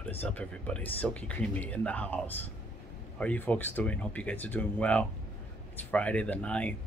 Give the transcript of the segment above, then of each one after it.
What is up, everybody? Silky Creamy in the house. How are you folks doing? Hope you guys are doing well. It's Friday the 9th.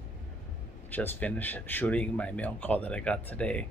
Just finished shooting my mail call that I got today.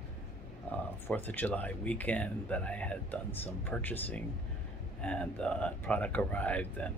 Uh, 4th of July weekend that I had done some purchasing and uh, product arrived and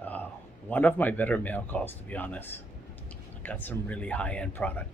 uh, one of my better mail calls to be honest. I got some really high-end product.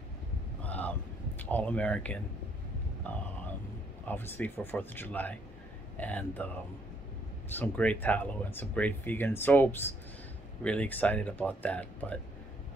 Um, all American, um, obviously for 4th of July and um, some great tallow and some great vegan soaps. Really excited about that. But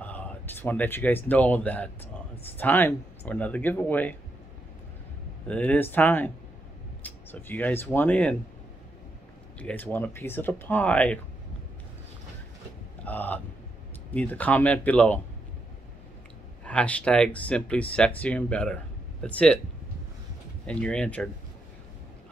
uh, just want to let you guys know that uh, it's time for another giveaway. It is time. So if you guys want in, you guys want a piece of the pie, um, need to comment below. Hashtag simply sexier and better. That's it. And you're entered.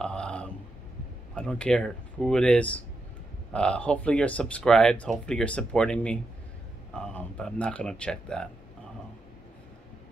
Um, I don't care who it is. Uh, hopefully you're subscribed. Hopefully you're supporting me. Um, but I'm not going to check that. Um,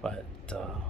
but uh,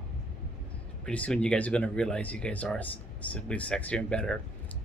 pretty soon you guys are going to realize you guys are simply sexier and better.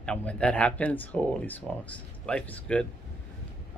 And when that happens, holy smokes, life is good.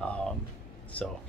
Um, so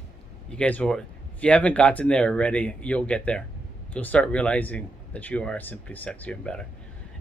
you guys will, if you haven't gotten there already, you'll get there. You'll start realizing that you are simply sexier and better.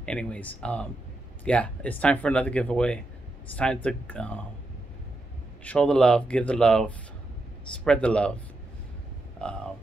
Anyways, um, yeah, it's time for another giveaway. It's time to uh, show the love, give the love, spread the love. Um,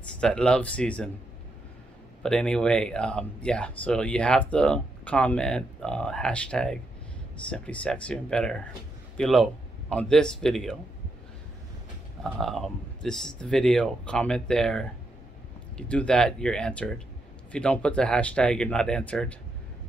it's that love season. But anyway, um, yeah, so you have to comment uh, hashtag simply sexier and better below on this video. Um, this is the video. Comment there. You do that, you're entered. If you don't put the hashtag, you're not entered.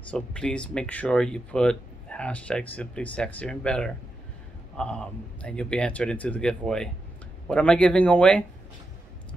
So please make sure you put hashtag simply sexier and better. Um, and you'll be entered into the giveaway. What am I giving away?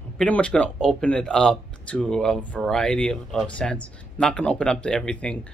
I'm pretty much going to open it up to a variety of, of scents. Not going to open up to everything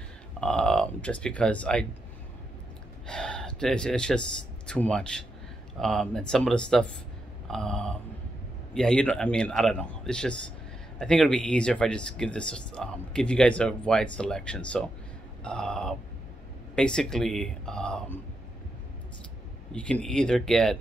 um, just because I it's, it's just too much. Um, and some of the stuff, um, yeah, you know, I mean, I don't know. It's just, I think it'll be easier if I just give this, um, give you guys a wide selection. So, uh, basically, um, you can either get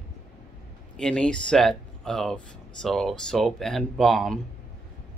any set of so soap and balm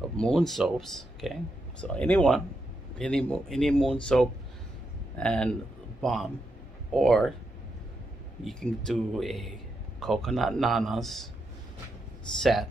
of moon soaps. Okay, so anyone, any any moon soap and balm, or you can do a coconut nanas set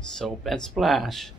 soap and splash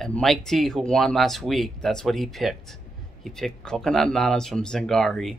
and Mike T who won last week that's what he picked he picked coconut nanas from Zingari.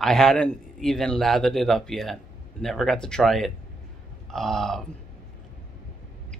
I hadn't even lathered it up yet. Never got to try it. Um,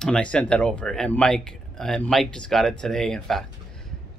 and I sent that over. And Mike, and Mike just got it today, in fact.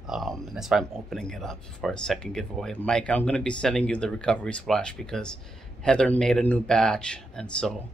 Um, and that's why I'm opening it up for a second giveaway. Mike, I'm going to be sending you the recovery splash because Heather made a new batch. And so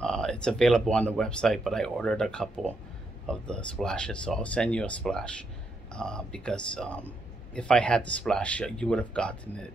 uh, it's available on the website, but I ordered a couple of the splashes. So I'll send you a splash uh, because um, if I had the splash, you would have gotten it.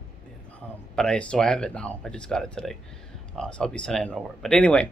Um, but I so I have it now. I just got it today, uh, so I'll be sending it over. But anyway,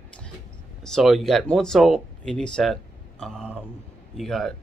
so you got Moon Soap, any set. Um, you got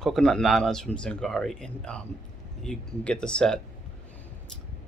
coconut nanas from Zingari, and um, you can get the set.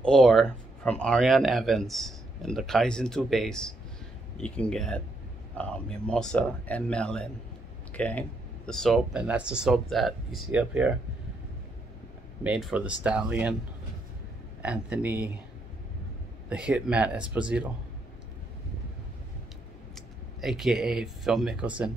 Or from Ariana Evans in the Kaizen 2 base, you can get um, mimosa and melon. Okay, the soap, and that's the soap that you see up here made for the stallion Anthony the Hitman Esposito aka Phil Mickelson.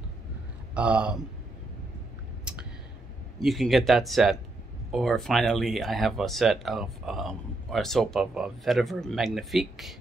Um, you can get that set. Or finally I have a set of um, or a soap of uh, Vetiver Magnifique.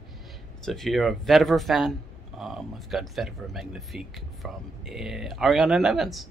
So if you're a Vetiver fan um, I've got Vetiver Magnifique from uh, Ariana and Evans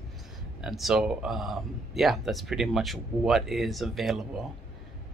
and so um, yeah that's pretty much what is available.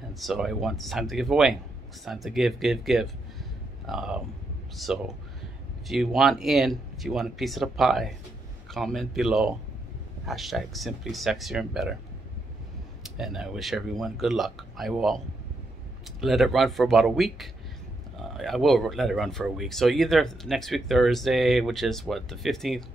And so I want it's time to give away. It's time to give give give. Um, so if you want in if you want a piece of the pie comment below. Hashtag simply sexier and better. And I wish everyone good luck. I will let it run for about a week. Uh, I will let it run for a week. So either next week Thursday which is what the 15th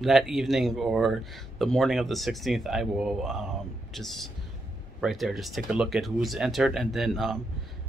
that evening or the morning of the 16th, I will um, just right there, just take a look at who's entered, and then um,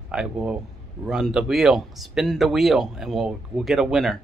I will run the wheel, spin the wheel, and we'll we'll get a winner.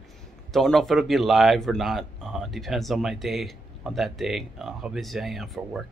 Don't know if it'll be live or not. Uh, depends on my day on that day, uh, how busy I am for work.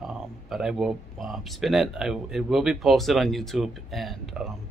Um, but I will uh, spin it. I, it will be posted on YouTube, and um,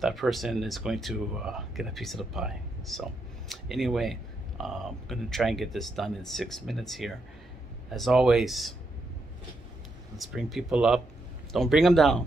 that person is going to uh, get a piece of the pie. So, anyway, I'm going to try and get this done in six minutes here. As always, let's bring people up. Don't bring them down.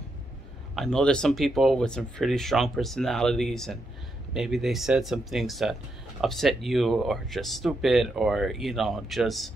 I know there's some people with some pretty strong personalities, and maybe they said some things that upset you, or just stupid, or you know, just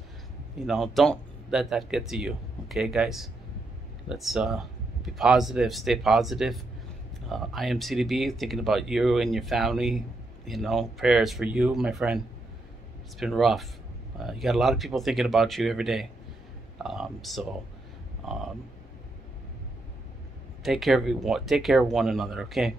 you know, don't let that get to you. Okay, guys, let's uh, be positive, stay positive. Uh, I am CDB, thinking about you and your family. You know, prayers for you, my friend. It's been rough. Uh, you got a lot of people thinking about you every day. Um, so, um, take care of you, take care of one another. Okay,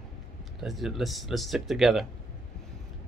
let's let's let's stick together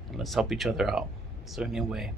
and let's help each other out. So anyway,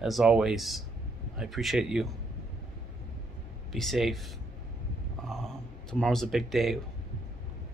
as always, I appreciate you. Be safe. Um, tomorrow's a big day.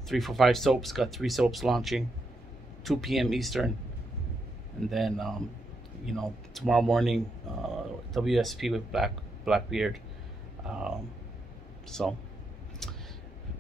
Three, four, five soaps got three soaps launching, 2 p.m. Eastern, and then um, you know tomorrow morning uh, WSP with Black Blackbeard. Um, so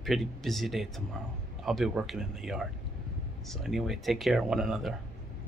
pretty busy day tomorrow. I'll be working in the yard. So anyway, take care of one another.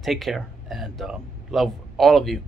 Take care and um, love all of you.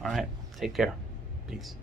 All right, take care. Peace.